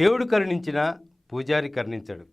దేవుడు కరుణించిన పూజారి కరుణించడు.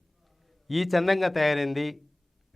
ఈ చందంగా తయారైంది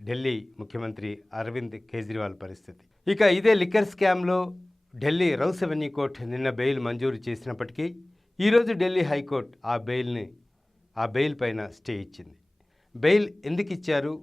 ఢిల్లీ ముఖ్యమంత్రి అరవింద్ కేజ్రీవాల్ పరిస్థితి. ఇక ఇదే లిక్కర్ స్కామ్లో ఢిల్లీ రౌస్ అవెన్యూ కోర్టు నిన్న బెయిల్ మంజూరు చేసినప్పటికీ ఈరోజు ఢిల్లీ హైకోర్టు ఆ బెయిల్ని ఆ బెయిల్ పైన స్టే ఇచ్చింది. బెయిల్ ఎందుకు ఇచ్చారు?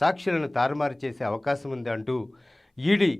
సాక్షులను తారుమారు చేసే అవకాశం ఉంది అంటూ ఈడీ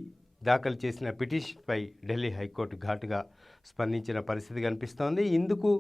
దాఖలు చేసిన పిటిషన్పై ఢిల్లీ హైకోర్టు ఘాటుగా స్పందించిన పరిస్థితి కనిపిస్తోంది. ఇందుకు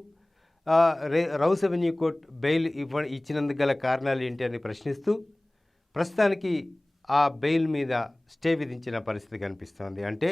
రౌస్ అవెన్యూ కోర్ట్ బెయిల్ ఇవ్వ ఇచ్చినందుకు గల కారణాలు ఏంటి అని ప్రశ్నిస్తూ ప్రస్తుతానికి ఆ బెయిల్ మీద స్టే విధించిన పరిస్థితి కనిపిస్తోంది. అంటే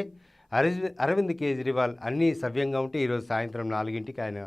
అరవింద్ అరవింద్ కేజ్రీవాల్ అన్నీ సవ్యంగా ఉంటే ఈరోజు సాయంత్రం నాలుగింటికి ఆయన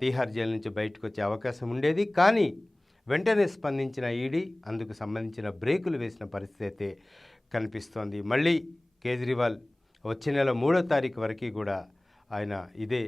తీహార్ జైలు నుంచి బయటకు వచ్చే అవకాశం ఉండేది. కానీ వెంటనే స్పందించిన ఈడీ అందుకు సంబంధించిన బ్రేకులు వేసిన పరిస్థితి అయితే కనిపిస్తోంది. మళ్ళీ కేజ్రీవాల్ వచ్చే నెల మూడో తారీఖు వరకు కూడా ఆయన ఇదే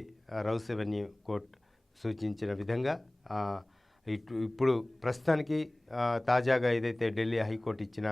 రౌస్ అవెన్యూ కోర్ట్ సూచించిన విధంగా ఇటు ఇప్పుడు ప్రస్తుతానికి తాజాగా ఏదైతే ఢిల్లీ హైకోర్టు ఇచ్చిన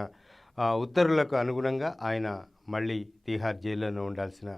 ఉత్తర్వులకు అనుగుణంగా ఆయన మళ్ళీ తీహార్ జైల్లోనే ఉండాల్సిన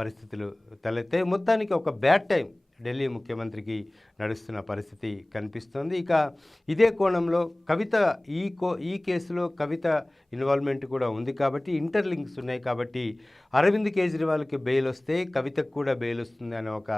పరిస్థితులు తలెత్తాయి మొత్తానికి ఒక బ్యాడ్ టైం ఢిల్లీ ముఖ్యమంత్రికి నడుస్తున్న పరిస్థితి కనిపిస్తోంది. ఇక ఇదే కోణంలో కవిత ఈ కో ఈ కేసులో కవిత ఇన్వాల్వ్మెంట్ కూడా ఉంది కాబట్టి ఇంటర్లింక్స్ ఉన్నాయి కాబట్టి అరవింద్ కేజ్రీవాల్కి బెయిల్ వస్తే కవితకు కూడా బెయిల్ వస్తుంది అనే ఒక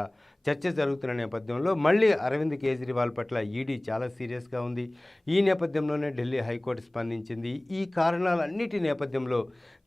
చర్చ జరుగుతున్న నేపథ్యంలో మళ్ళీ అరవింద్ కేజ్రీవాల్ పట్ల ఈడీ చాలా సీరియస్గా ఉంది. ఈ నేపథ్యంలోనే ఢిల్లీ హైకోర్టు స్పందించింది. ఈ కారణాలన్నిటి నేపథ్యంలో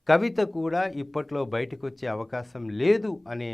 కవిత కూడా ఇప్పట్లో బయటకు వచ్చే అవకాశం లేదు అనే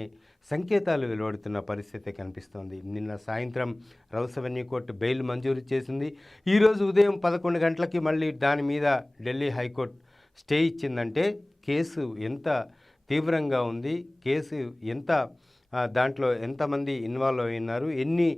సంకేతాలు వెలువడుతున్న పరిస్థితి కనిపిస్తోంది. నిన్న సాయంత్రం రౌస్ అవెన్యూ కోర్టు బెయిల్ మంజూరు చేసింది. ఈరోజు ఉదయం పదకొండు గంటలకి మళ్ళీ దాని మీద ఢిల్లీ హైకోర్టు స్టే ఇచ్చిందంటే కేసు ఎంత తీవ్రంగా ఉంది కేసు ఎంత దాంట్లో ఎంతమంది ఇన్వాల్వ్ అయినారు ఎన్ని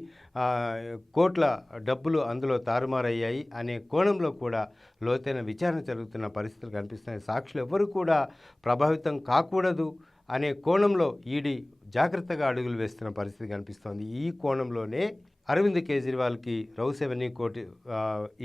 కోట్ల డబ్బులు అందులో తారుమారయ్యాయి అనే కోణంలో కూడా లోతైన విచారణ జరుగుతున్న పరిస్థితులు కనిపిస్తున్నాయి. సాక్షులు ఎవరు కూడా ప్రభావితం కాకూడదు అనే కోణంలో ఈడీ జాగ్రత్తగా అడుగులు వేస్తున్న పరిస్థితి కనిపిస్తోంది. ఈ కోణంలోనే అరవింద్ కేజ్రీవాల్కి రౌస్ కోర్టు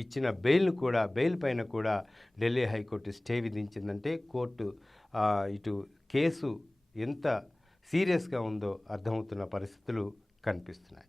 ఇచ్చిన బెయిల్ను కూడా బెయిల్ పైన కూడా ఢిల్లీ హైకోర్టు స్టే విధించిందంటే కోర్టు ఇటు కేసు ఎంత సీరియస్గా ఉందో అర్థమవుతున్న పరిస్థితులు కనిపిస్తున్నాయి.